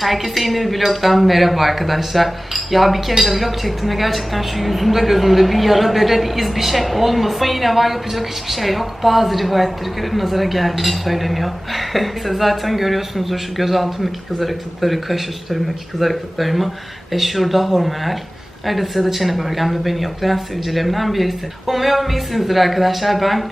Herkese yeni bir vlogdan merhaba arkadaşlar. Ya bir kere de vlog çektim ve gerçekten şu yüzümde gözümde bir yara bere bir iz bir şey olmasın. Yine var yapacak hiçbir şey yok. Bazı rivayetlere göre nazara geldiğini söyleniyor. Size zaten görüyorsunuzdur şu göz altımdaki kızarıklıkları, kaş üstlerimdeki kızarıklıklarımı ve şurada hormonal. Arada sırada çene bölgemde beni yoklayan sivilcelerimden birisi. Umuyorum iyisinizdir arkadaşlar. Ben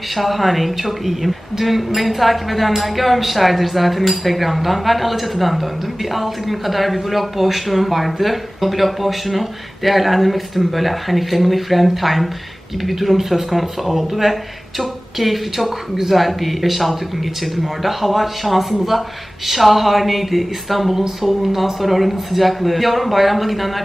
şahaneyim, çok iyiyim. Dün beni takip edenler görmüşlerdir zaten Instagram'dan. Ben Alaçatı'dan döndüm. Bir 6 gün kadar bir vlog boşluğum vardı. O vlog boşluğunu değerlendirmek istedim böyle hani family friend time gibi bir durum söz konusu oldu ve çok keyifli, çok güzel bir 5-6 gün geçirdim orada. Hava şansımıza şahaneydi. İstanbul'un soğuğundan sonra oranın sıcaklığı. Yavrum bayramda gidenler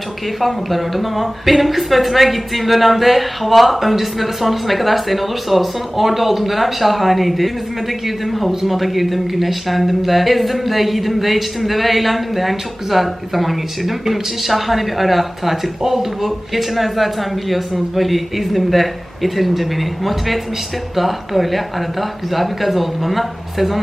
çok keyif almadılar oradan ama benim kısmetime gittiğim dönemde hava öncesinde de sonrasında ne kadar serin olursa olsun orada olduğum dönem şahaneydi. Denizime de girdim, havuzuma da girdim, güneşlendim de, gezdim de, yedim de, içtim de ve eğlendim de. Yani çok güzel zaman geçirdim. Benim için şahane bir ara tatil oldu bu. Geçen ay zaten biliyorsunuz Bali iznimde yeterince beni motive etmişti. Da böyle arada güzel bir gaz oldu bana sezon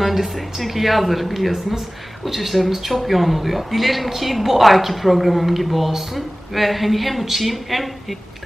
öncesi. Çünkü yazları biliyorsunuz uçuşlarımız çok yoğun oluyor. Dilerim ki bu ayki programım gibi olsun ve hani hem uçayım hem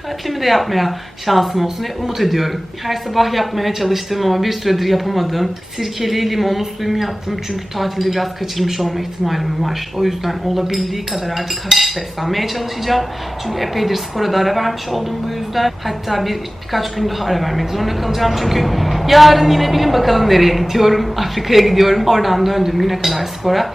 tatilimi de yapmaya şansım olsun diye umut ediyorum. Her sabah yapmaya çalıştığım ama bir süredir yapamadığım sirkeli limonlu suyumu yaptım. Çünkü tatilde biraz kaçırmış olma ihtimalim var. O yüzden olabildiği kadar artık hafif beslenmeye çalışacağım. Çünkü epeydir spora da ara vermiş oldum bu yüzden. Hatta bir birkaç gün daha ara vermek zorunda kalacağım. Çünkü yarın yine bilin bakalım nereye gidiyorum. Afrika'ya gidiyorum. Oradan döndüğüm güne kadar spora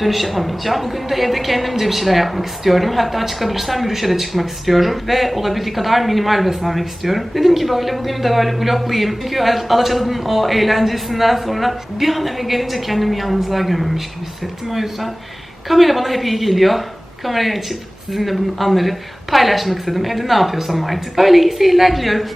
dönüş yapamayacağım. Bugün de evde kendimce bir şeyler yapmak istiyorum. Hatta çıkabilirsem yürüyüşe de çıkmak istiyorum. Ve olabildiği kadar minimal beslenmek istiyorum. Dedim ki böyle bugün de böyle vloglayayım. Çünkü Alaçatı'nın o eğlencesinden sonra bir an eve gelince kendimi yalnızlığa gömülmüş gibi hissettim. O yüzden kamera bana hep iyi geliyor. Kamerayı açıp sizinle bu anları paylaşmak istedim. Evde ne yapıyorsam artık. Öyle iyi seyirler diliyorum.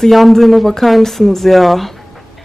Nasıl yandığıma bakar mısınız ya?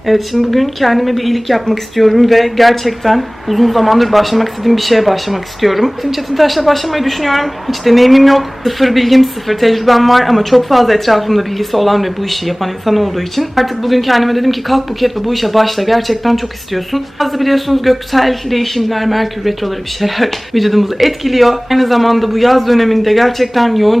Evet şimdi bugün kendime bir iyilik yapmak istiyorum ve gerçekten uzun zamandır başlamak istediğim bir şeye başlamak istiyorum. Çetin Çetin Taş'la başlamayı düşünüyorum. Hiç deneyimim yok. Sıfır bilgim, sıfır tecrübem var ama çok fazla etrafımda bilgisi olan ve bu işi yapan insan olduğu için artık bugün kendime dedim ki kalk Buket ve bu işe başla. Gerçekten çok istiyorsun. Bazı biliyorsunuz göksel değişimler, Merkür retroları bir şeyler vücudumuzu etkiliyor. Aynı zamanda bu yaz döneminde gerçekten yoğun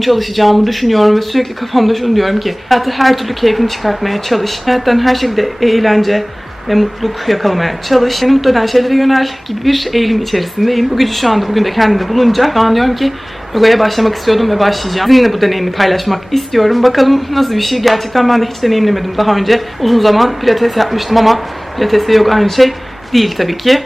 çalışacağımı düşünüyorum ve sürekli kafamda şunu diyorum ki hayatı her türlü keyfini çıkartmaya çalış. Hayattan her şekilde eğlence ve mutluluk yakalamaya çalış. Seni mutlu eden şeylere yönel gibi bir eğilim içerisindeyim. Bu gücü şu anda bugün de kendimde bulunca şu an diyorum ki yogaya başlamak istiyordum ve başlayacağım. Sizinle bu deneyimi paylaşmak istiyorum. Bakalım nasıl bir şey. Gerçekten ben de hiç deneyimlemedim daha önce. Uzun zaman pilates yapmıştım ama pilatesle yoga aynı şey değil tabii ki.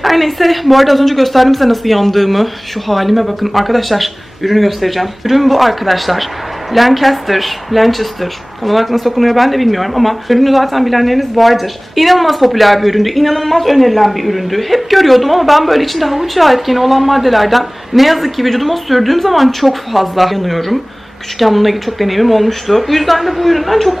Her neyse bu arada az önce gösterdim size nasıl yandığımı. Şu halime bakın. Arkadaşlar ürünü göstereceğim. Ürün bu arkadaşlar. Lancaster, Lancaster. Tam olarak nasıl okunuyor ben de bilmiyorum ama ürünü zaten bilenleriniz vardır. İnanılmaz popüler bir üründü. İnanılmaz önerilen bir üründü. Hep görüyordum ama ben böyle içinde havuç yağı etkeni olan maddelerden ne yazık ki vücuduma sürdüğüm zaman çok fazla yanıyorum. Küçükken bununla ilgili çok deneyimim olmuştu. Bu yüzden de bu üründen çok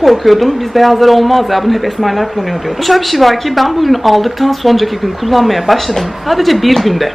korkuyordum. Biz beyazlar olmaz ya bunu hep esmerler kullanıyor diyordum. Şöyle bir şey var ki ben bu ürünü aldıktan sonraki gün kullanmaya başladım. Sadece bir günde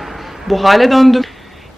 bu hale döndüm.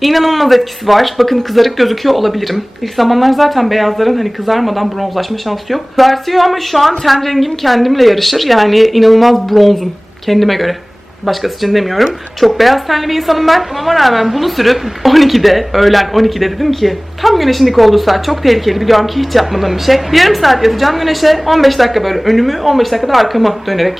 İnanılmaz etkisi var. Bakın kızarık gözüküyor olabilirim. İlk zamanlar zaten beyazların hani kızarmadan bronzlaşma şansı yok. Kızartıyor ama şu an ten rengim kendimle yarışır. Yani inanılmaz bronzum kendime göre. Başkası için demiyorum. Çok beyaz tenli bir insanım ben. Ama rağmen bunu sürüp 12'de, öğlen 12'de dedim ki tam güneşin dik olduğu saat çok tehlikeli biliyorum ki hiç yapmadığım bir şey. Yarım saat yatacağım güneşe, 15 dakika böyle önümü, 15 dakika da arkamı dönerek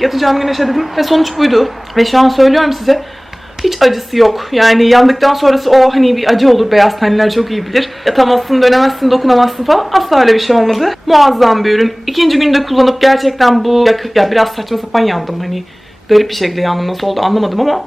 yatacağım güneşe dedim. Ve sonuç buydu. Ve şu an söylüyorum size acısı yok. Yani yandıktan sonrası o hani bir acı olur. Beyaz tenliler çok iyi bilir. Yatamazsın, dönemezsin, dokunamazsın falan. Asla öyle bir şey olmadı. Muazzam bir ürün. İkinci günde kullanıp gerçekten bu ya, biraz saçma sapan yandım. Hani garip bir şekilde yandım. Nasıl oldu anlamadım ama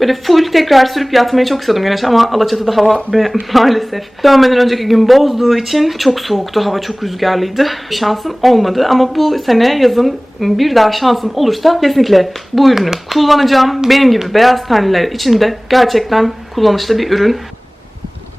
Böyle full tekrar sürüp yatmayı çok istiyordum güneş ama Alaçatı'da hava maalesef dönmeden önceki gün bozduğu için çok soğuktu. Hava çok rüzgarlıydı. Şansım olmadı ama bu sene yazın bir daha şansım olursa kesinlikle bu ürünü kullanacağım. Benim gibi beyaz tenliler için de gerçekten kullanışlı bir ürün.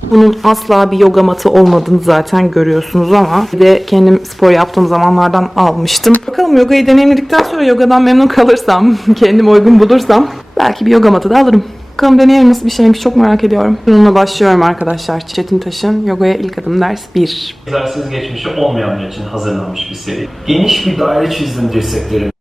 Bunun asla bir yoga matı olmadığını zaten görüyorsunuz ama bir de kendim spor yaptığım zamanlardan almıştım. Bakalım yogayı deneyimledikten sonra yogadan memnun kalırsam, kendim uygun bulursam belki bir yoga matı da alırım. Bakalım deneyelim nasıl bir şeymiş çok merak ediyorum. Bununla başlıyorum arkadaşlar. Çetin Taş'ın Yogaya ilk adım ders 1. Egzersiz geçmişi olmayanlar için hazırlanmış bir seri. Geniş bir daire çizdim dirseklerim.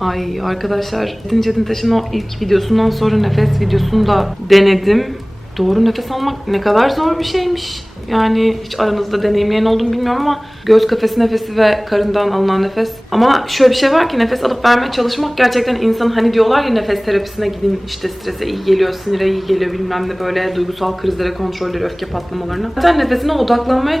Ay arkadaşlar Çetin Çetin Taş'ın o ilk videosundan sonra nefes videosunu da denedim. Doğru nefes almak ne kadar zor bir şeymiş. Yani hiç aranızda deneyimleyen oldu mu bilmiyorum ama göz kafesi nefesi ve karından alınan nefes. Ama şöyle bir şey var ki nefes alıp vermeye çalışmak gerçekten insan hani diyorlar ya nefes terapisine gidin işte strese iyi geliyor, sinire iyi geliyor bilmem ne böyle duygusal krizlere, kontrolleri, öfke patlamalarına. Zaten nefesine odaklanmaya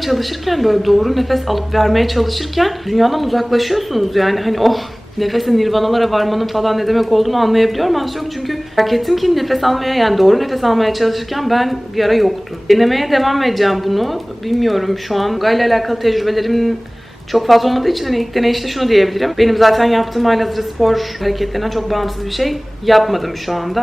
çalışırken böyle doğru nefes alıp vermeye çalışırken dünyadan uzaklaşıyorsunuz yani hani o nefesin nirvanalara varmanın falan ne demek olduğunu anlayabiliyorum az çok çünkü fark ettim ki nefes almaya yani doğru nefes almaya çalışırken ben bir ara yoktum. Denemeye devam edeceğim bunu. Bilmiyorum şu an Gayla alakalı tecrübelerim çok fazla olmadığı için hani ilk deneyişte şunu diyebilirim. Benim zaten yaptığım halihazırda spor hareketlerinden çok bağımsız bir şey yapmadım şu anda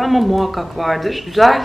ama muhakkak vardır. Güzel.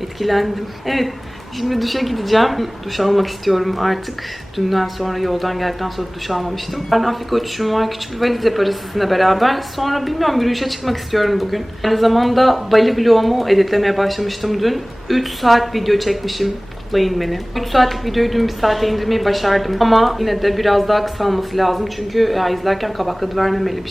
Etkilendim. Evet. Şimdi duşa gideceğim. Duş almak istiyorum artık. Dünden sonra yoldan geldikten sonra duş almamıştım. Yarın Afrika uçuşum var. Küçük bir valiz yaparız sizinle beraber. Sonra bilmiyorum yürüyüşe çıkmak istiyorum bugün. Aynı zamanda Bali vlogumu editlemeye başlamıştım dün. 3 saat video çekmişim. Kutlayın beni. 3 saatlik videoyu dün bir saate indirmeyi başardım. Ama yine de biraz daha kısalması lazım. Çünkü ya izlerken kabak vermemeli bir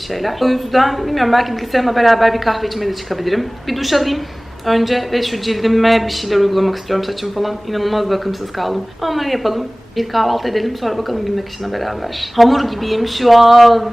şeyler. O yüzden bilmiyorum belki bilgisayarımla beraber bir kahve içmeye de çıkabilirim. Bir duş alayım. Önce ve şu cildime bir şeyler uygulamak istiyorum. Saçım falan inanılmaz bakımsız kaldım. Onları yapalım. Bir kahvaltı edelim sonra bakalım gün akışına beraber. Hamur gibiyim şu an.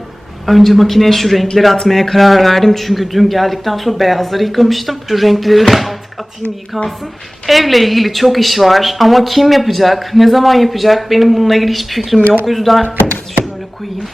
Önce makineye şu renkleri atmaya karar verdim. Çünkü dün geldikten sonra beyazları yıkamıştım. Şu renkleri de artık atayım yıkansın. Evle ilgili çok iş var. Ama kim yapacak? Ne zaman yapacak? Benim bununla ilgili hiçbir fikrim yok. O yüzden şöyle koyayım.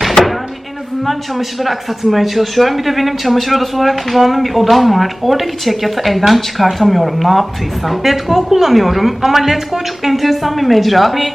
Azından çamaşırları aksatmaya çalışıyorum. Bir de benim çamaşır odası olarak kullandığım bir odam var. Oradaki çekyatı elden çıkartamıyorum ne yaptıysam. Letgo kullanıyorum ama Letgo çok enteresan bir mecra. Hani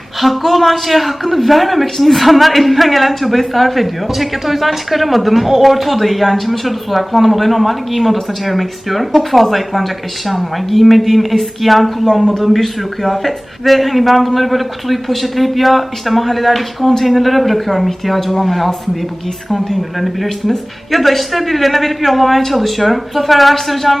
hakkı olan şeye hakkını vermemek için insanlar elinden gelen çabayı sarf ediyor. Çekyatı o yüzden çıkaramadım. O orta odayı yani çamaşır odası olarak kullandığım odayı normalde giyim odasına çevirmek istiyorum. Çok fazla yıklanacak eşyam var. Giymediğim, eskiyen, kullanmadığım bir sürü kıyafet. Ve hani ben bunları böyle kutulayıp poşetleyip ya işte mahallelerdeki konteynerlere bırakıyorum ihtiyacı olanlar alsın diye bu giysi konteynerlerini bilirsiniz. Ya da işte birilerine verip yollamaya çalışıyorum. Bu sefer araştıracağım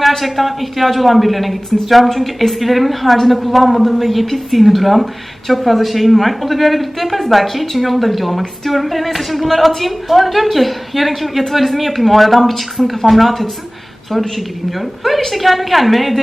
gerçekten ihtiyacı olan birilerine gitsin istiyorum. Çünkü eskilerimin harcına kullanmadığım ve yepis yeni duran çok fazla şeyim var. O da bir ara birlikte yaparız belki. Çünkü onu da videolamak istiyorum. Her neyse şimdi bunları atayım. Sonra diyorum ki yarınki yatı valizimi yapayım. O aradan bir çıksın kafam rahat etsin. Sonra duşa gireyim diyorum. Böyle işte kendi kendime evde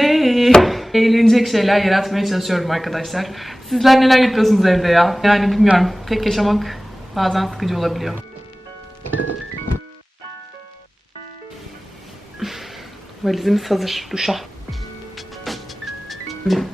eğlenecek şeyler yaratmaya çalışıyorum arkadaşlar. Sizler neler yapıyorsunuz evde ya? Yani bilmiyorum. Tek yaşamak bazen sıkıcı olabiliyor. Valizimiz hazır. Duşa.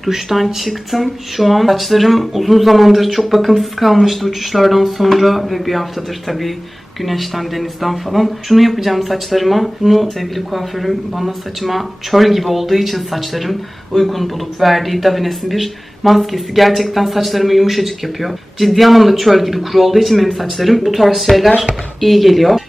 Duştan çıktım. Şu an saçlarım uzun zamandır çok bakımsız kalmıştı uçuşlardan sonra ve bir haftadır tabii güneşten, denizden falan. Şunu yapacağım saçlarıma. Bunu sevgili kuaförüm bana saçıma çöl gibi olduğu için saçlarım uygun bulup verdiği Davines'in bir maskesi. Gerçekten saçlarımı yumuşacık yapıyor. Ciddi anlamda çöl gibi kuru olduğu için benim saçlarım bu tarz şeyler iyi geliyor.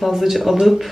Fazlaca alıp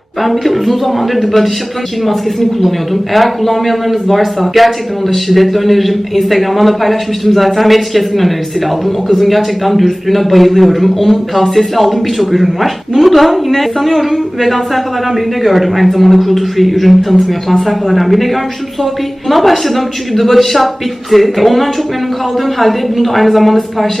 ben bir de uzun zamandır The Body Shop'ın kil maskesini kullanıyordum. Eğer kullanmayanlarınız varsa gerçekten onu da şiddetle öneririm. Instagram'dan da paylaşmıştım zaten. Meriç Keskin önerisiyle aldım. O kızın gerçekten dürüstlüğüne bayılıyorum. Onun tavsiyesiyle aldığım birçok ürün var. Bunu da yine sanıyorum vegan sayfalardan birinde gördüm. Aynı zamanda cruelty free ürün tanıtımı yapan sayfalardan birinde görmüştüm Sophie. Buna başladım çünkü The Body Shop bitti. Ondan çok memnun kaldığım halde bunu da aynı zamanda sipariş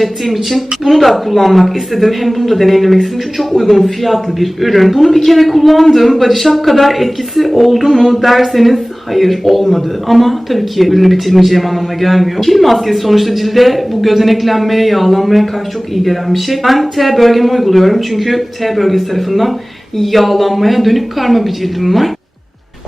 ettiğim için bunu da kullanmak istedim. Hem bunu da deneyimlemek istedim. Çünkü çok uygun fiyatlı bir ürün. Bunu bir kere kullandım. Body Shop kadar etkisi oldu mu derseniz hayır olmadı. Ama tabii ki ürünü bitirmeyeceğim anlamına gelmiyor. Kil maskesi sonuçta cilde bu gözeneklenmeye, yağlanmaya karşı çok iyi gelen bir şey. Ben T bölgemi uyguluyorum. Çünkü T bölgesi tarafından yağlanmaya dönük karma bir cildim var.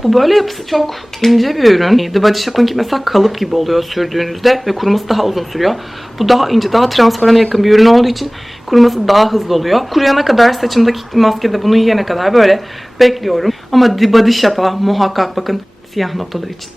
Bu böyle yapısı çok ince bir ürün. The Body Shop'ınki mesela kalıp gibi oluyor sürdüğünüzde ve kuruması daha uzun sürüyor. Bu daha ince, daha transparana yakın bir ürün olduğu için kuruması daha hızlı oluyor. Kuruyana kadar saçımdaki maskede bunu yiyene kadar böyle bekliyorum. Ama The Body Shop'a muhakkak bakın siyah noktalar için.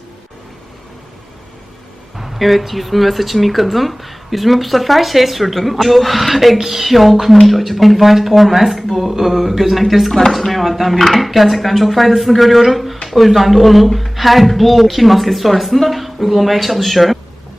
Evet yüzümü ve saçımı yıkadım. Yüzüme bu sefer şey sürdüm. Şu egg yolk muydu acaba? Egg white pore mask. Bu e, gözenekleri sıklaştırmaya vadeden biri. Gerçekten çok faydasını görüyorum. O yüzden de onu her bu kil maskesi sonrasında uygulamaya çalışıyorum.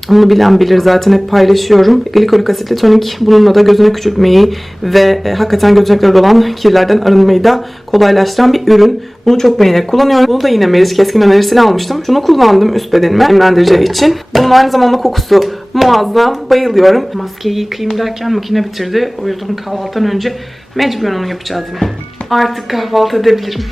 Bunu bilen bilir zaten hep paylaşıyorum. Glikolik asitli tonik bununla da gözüne küçültmeyi ve e, hakikaten gözeneklerde olan kirlerden arınmayı da kolaylaştıran bir ürün. Bunu çok beğenerek kullanıyorum. Bunu da yine Meris Keskin önerisiyle almıştım. Şunu kullandım üst bedenime nemlendireceği için. Bunun aynı zamanda kokusu muazzam. Bayılıyorum. Maskeyi yıkayayım derken makine bitirdi. O yüzden kahvaltıdan önce mecburen onu yapacağız yine. Artık kahvaltı edebilirim.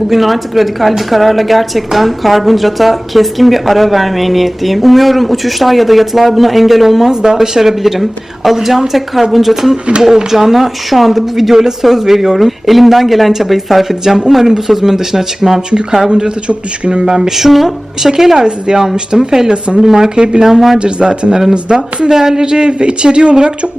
Bugün artık radikal bir kararla gerçekten karbonhidrata keskin bir ara vermeye niyetliyim. Umuyorum uçuşlar ya da yatılar buna engel olmaz da başarabilirim. Alacağım tek karbonhidratın bu olacağına şu anda bu videoyla söz veriyorum. Elimden gelen çabayı sarf edeceğim. Umarım bu sözümün dışına çıkmam. Çünkü karbonhidrata çok düşkünüm ben. Şunu şeker ilavesi diye almıştım. Fellas'ın. Bu markayı bilen vardır zaten aranızda. Besin değerleri ve içeriği olarak çok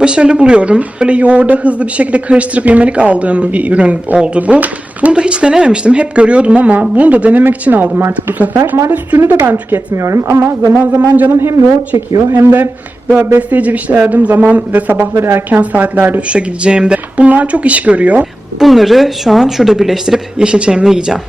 başarılı buluyorum. Böyle yoğurda hızlı bir şekilde karıştırıp yemelik aldığım bir ürün oldu bu. Bunu da hiç denememiştim. Hep görüyordum ama bunu da denemek için aldım artık bu sefer. Normalde sütünü de ben tüketmiyorum ama zaman zaman canım hem yoğurt çekiyor hem de böyle besleyici bir şeyler aradığım zaman ve sabahları erken saatlerde uçuşa gideceğimde bunlar çok iş görüyor. Bunları şu an şurada birleştirip yeşil çayımla yiyeceğim.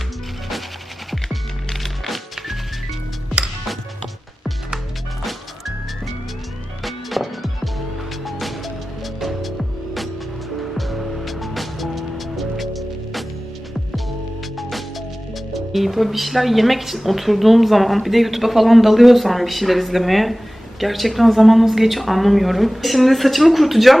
Böyle bir şeyler yemek için oturduğum zaman bir de YouTube'a falan dalıyorsam bir şeyler izlemeye gerçekten zaman nasıl geçiyor anlamıyorum. Şimdi saçımı kurutacağım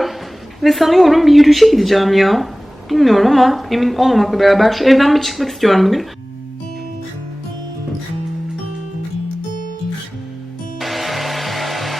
ve sanıyorum bir yürüyüşe gideceğim ya. Bilmiyorum ama emin olmamakla beraber şu evden bir çıkmak istiyorum bugün.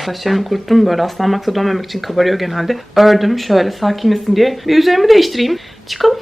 Saçlarımı kuruttum böyle aslanmaksa dönmemek için kabarıyor genelde. Ördüm şöyle sakinlesin diye. Bir üzerimi değiştireyim. Çıkalım.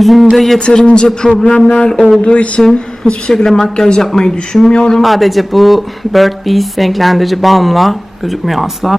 Yüzümde yeterince problemler olduğu için hiçbir şekilde makyaj yapmayı düşünmüyorum. Sadece bu Bird Bees renklendirici balmla gözükmüyor asla.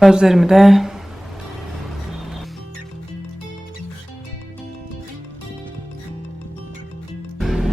Gözlerimi de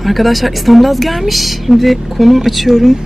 Arkadaşlar İstanbul gelmiş. Şimdi konum açıyorum.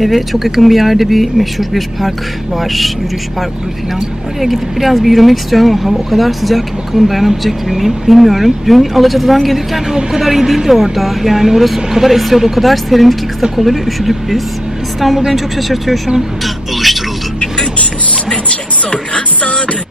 Eve çok yakın bir yerde bir meşhur bir park var. Yürüyüş parkuru falan. Oraya gidip biraz bir yürümek istiyorum ama hava o kadar sıcak ki bakalım dayanabilecek gibi miyim bilmiyorum. Dün Alaçatı'dan gelirken hava bu kadar iyi değildi orada. Yani orası o kadar esiyordu, o kadar serindi ki kısa koluyla üşüdük biz. İstanbul beni çok şaşırtıyor şu an. oluşturuldu. 300 metre sonra sağa dön.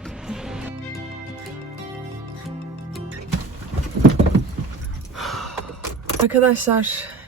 Arkadaşlar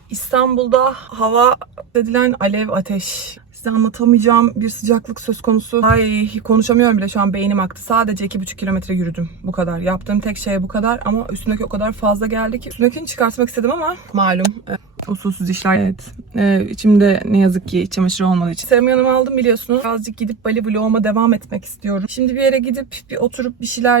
İstanbul'da hava edilen alev ateş. Size anlatamayacağım bir sıcaklık söz konusu. Ay konuşamıyorum bile şu an beynim aktı. Sadece 2,5 kilometre yürüdüm. Bu kadar. Yaptığım tek şey bu kadar ama üstündeki o kadar fazla geldi ki. Üstündekini çıkartmak istedim ama malum. e, usulsüz işler. Evet. E, içimde ne yazık ki iç çamaşırı olmadığı için. Serumu yanıma aldım biliyorsunuz. Birazcık gidip Bali vloguma devam etmek istiyorum. Şimdi bir yere gidip bir oturup bir şeyler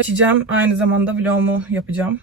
içeceğim. Aynı zamanda vlogumu yapacağım.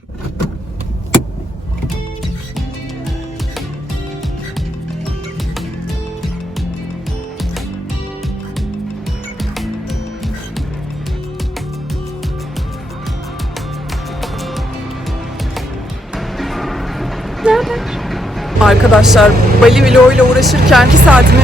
Arkadaşlar Bali vlog ile uğraşırken 2 saatimi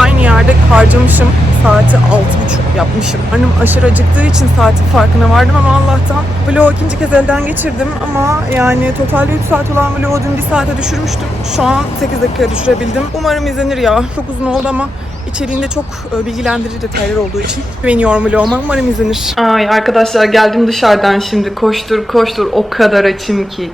aynı yerde harcamışım. Saati 6.30 yapmışım. Annem aşırı acıktığı için saatin farkına vardım ama Allah'tan vlogu ikinci kez elden geçirdim. Ama yani totalde 3 saat olan vlogu dün 1 saate düşürmüştüm. Şu an 8 dakikaya düşürebildim. Umarım izlenir ya. Çok uzun oldu ama içeriğinde çok e, bilgilendirici detaylar olduğu için güveniyorum vloguma. Umarım izlenir. Ay arkadaşlar geldim dışarıdan şimdi. Koştur koştur o kadar açım ki.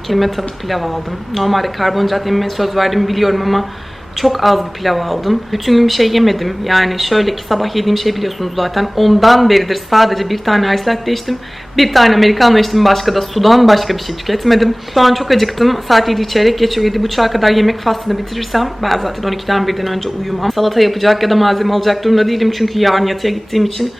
Kelime tavuk pilav aldım. Normalde karbonhidrat yemeye söz verdim biliyorum ama çok az bir pilav aldım. Bütün gün bir şey yemedim. Yani şöyle ki sabah yediğim şey biliyorsunuz zaten. Ondan beridir sadece bir tane ice latte içtim. Bir tane americano içtim. Başka da sudan başka bir şey tüketmedim. Şu an çok acıktım. Saat 7 çeyrek geçiyor. 7.30'a kadar yemek faslını bitirirsem ben zaten 12'den birden önce uyumam. Salata yapacak ya da malzeme alacak durumda değilim. Çünkü yarın yatıya gittiğim için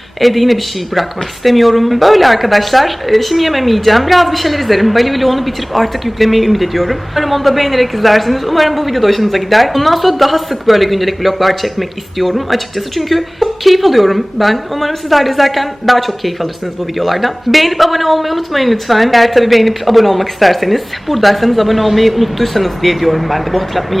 Evde yine bir şey bırakmak istemiyorum. Böyle arkadaşlar. E, Şimdi yemeğimi yiyeceğim. Biraz bir şeyler izlerim. Bali vlogunu bitirip artık yüklemeyi ümit ediyorum. Umarım onu da beğenerek izlersiniz. Umarım bu video da hoşunuza gider. Bundan sonra daha sık böyle gündelik vloglar çekmek istiyorum açıkçası. Çünkü çok keyif alıyorum ben. Umarım sizler de izlerken daha çok keyif alırsınız bu videolardan. Beğenip abone olmayı unutmayın lütfen. Eğer tabii beğenip abone olmak isterseniz. Buradaysanız abone olmayı unuttuysanız diye diyorum ben de. Bu hatırlatmayı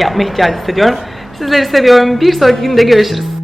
yapma ihtiyacı hissediyorum. Sizleri seviyorum. Bir sonraki günde görüşürüz.